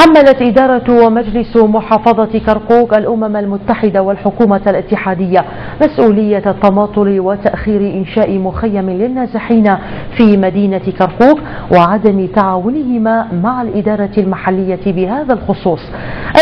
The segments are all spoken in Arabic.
حملت إدارة ومجلس محافظة كركوك الأمم المتحدة والحكومة الاتحادية مسؤولية التماطل وتأخير إنشاء مخيم للنازحين في مدينة كركوك وعدم تعاونهما مع الإدارة المحلية بهذا الخصوص.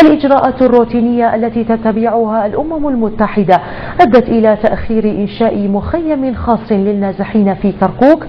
الإجراءات الروتينية التي تتبعها الأمم المتحدة أدت إلى تأخير إنشاء مخيم خاص للنازحين في كركوك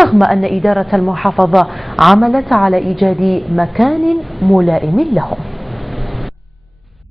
رغم أن إدارة المحافظة عملت على إيجاد مكان ملائم لهم.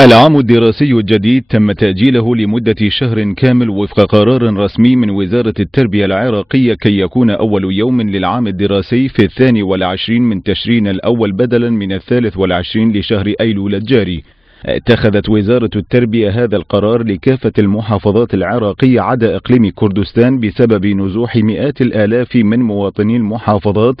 العام الدراسي الجديد تم تأجيله لمدة شهر كامل وفق قرار رسمي من وزارة التربية العراقية كي يكون أول يوم للعام الدراسي في الثاني والعشرين من تشرين الأول بدلا من الثالث والعشرين لشهر أيلول الجاري. اتخذت وزارة التربية هذا القرار لكافة المحافظات العراقية عدا إقليم كردستان بسبب نزوح مئات الآلاف من مواطني المحافظات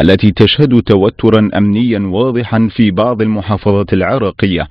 التي تشهد توترا أمنيا واضحا في بعض المحافظات العراقية.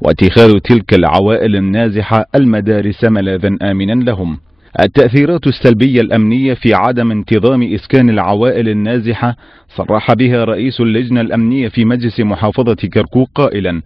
واتخاذ تلك العوائل النازحة المدارس ملاذا آمنا لهم. التأثيرات السلبية الأمنية في عدم انتظام إسكان العوائل النازحة صرح بها رئيس اللجنة الأمنية في مجلس محافظة كركوك قائلا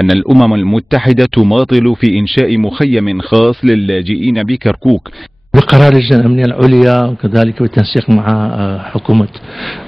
أن الأمم المتحدة تماطل في إنشاء مخيم خاص للاجئين بكركوك بقرار اللجنة الأمنية العليا وكذلك بالتنسيق مع آه، حكومة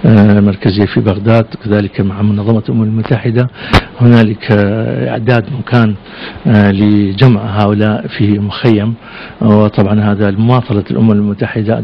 آه، المركزية في بغداد كذلك مع منظمة الأمم المتحدة. هنالك آه، إعداد مكان لجمع هؤلاء في مخيم. وطبعا هذا مماطلة الأمم المتحدة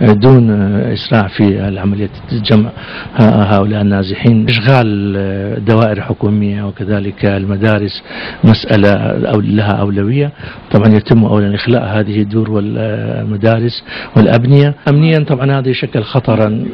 دون إسراع في عملية جمع هؤلاء النازحين. إشغال دوائر حكومية وكذلك المدارس مسألة لها أولوية. طبعا يتم أولا إخلاء هذه الدور وال المدارس والأبنية. أمنيا طبعا هذا يشكل خطرا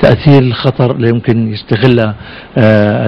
تأثير الخطر اللي يمكن يستغله آه،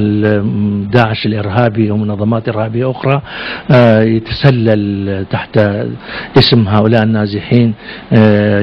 داعش الإرهابي ومنظمات إرهابية أخرى آه، يتسلل تحت اسم هؤلاء النازحين آه،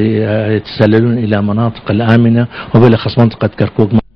يتسللون إلى مناطق الآمنة وبالأخص منطقة كركوك.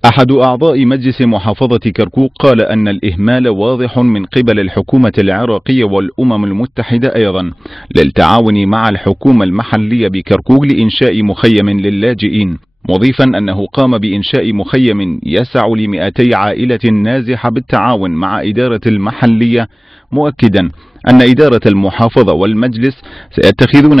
أحد أعضاء مجلس محافظة كركوك قال أن الإهمال واضح من قبل الحكومة العراقية والأمم المتحدة أيضا للتعاون مع الحكومة المحلية بكركوك لإنشاء مخيم للاجئين مضيفا أنه قام بإنشاء مخيم يسع لمئتي عائلة نازحة بالتعاون مع إدارة المحلية مؤكدا أن إدارة المحافظة والمجلس سيتخذون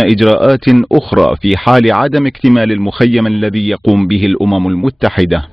إجراءات أخرى في حال عدم اكتمال المخيم الذي يقوم به الأمم المتحدة.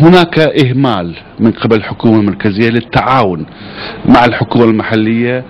هناك إهمال من قبل الحكومة المركزية للتعاون مع الحكومة المحلية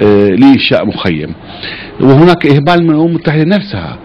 آه، لإنشاء مخيم. وهناك إهمال من الأمم المتحدة نفسها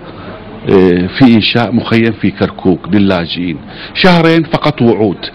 آه، في إنشاء مخيم في كركوك للاجئين. شهرين فقط وعود.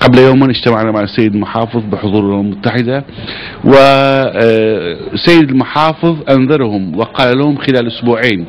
قبل يومين اجتمعنا مع السيد المحافظ بحضور الأمم المتحدة وسيد آه، المحافظ أنذرهم وقال لهم خلال أسبوعين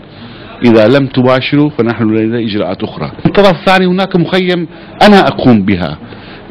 إذا لم تباشروا فنحن لدينا إجراءات أخرى. الطرف الثاني هناك مخيم أنا أقوم بها.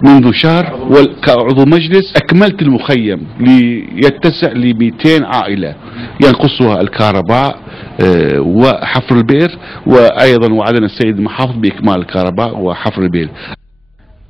منذ شهر وكعضو مجلس أكملت المخيم ليتسع ل 200 عائلة ينقصها الكهرباء آه، وحفر البئر وأيضا وعدنا السيد المحافظ بإكمال الكهرباء وحفر البئر.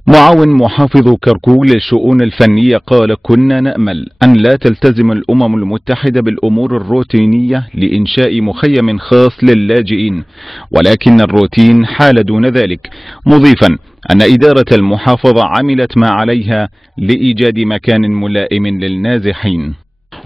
معاون محافظ كركوك للشؤون الفنية قال كنا نأمل أن لا تلتزم الأمم المتحدة بالأمور الروتينية لإنشاء مخيم خاص للاجئين ولكن الروتين حال دون ذلك مضيفا أن إدارة المحافظة عملت ما عليها لإيجاد مكان ملائم للنازحين.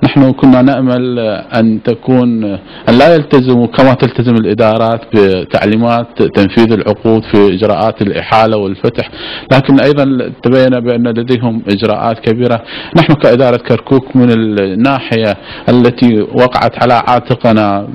نحن كنا نأمل أن تكون أن لا يلتزموا كما تلتزم الإدارات بتعليمات تنفيذ العقود في إجراءات الإحالة والفتح. لكن أيضا تبين بأن لديهم إجراءات كبيرة. نحن كإدارة كركوك من الناحية التي وقعت على عاتقنا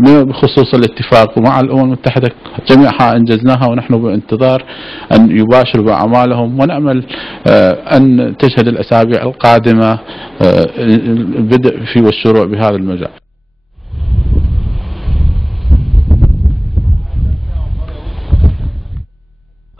بخصوص الاتفاق مع الأمم المتحدة جميعها أنجزناها ونحن بانتظار أن يباشروا بأعمالهم ونأمل آه، أن تشهد الأسابيع القادمة آه، البدء في والشروع بهذا المجال.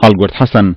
البرت حسن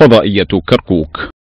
فضائية كركوك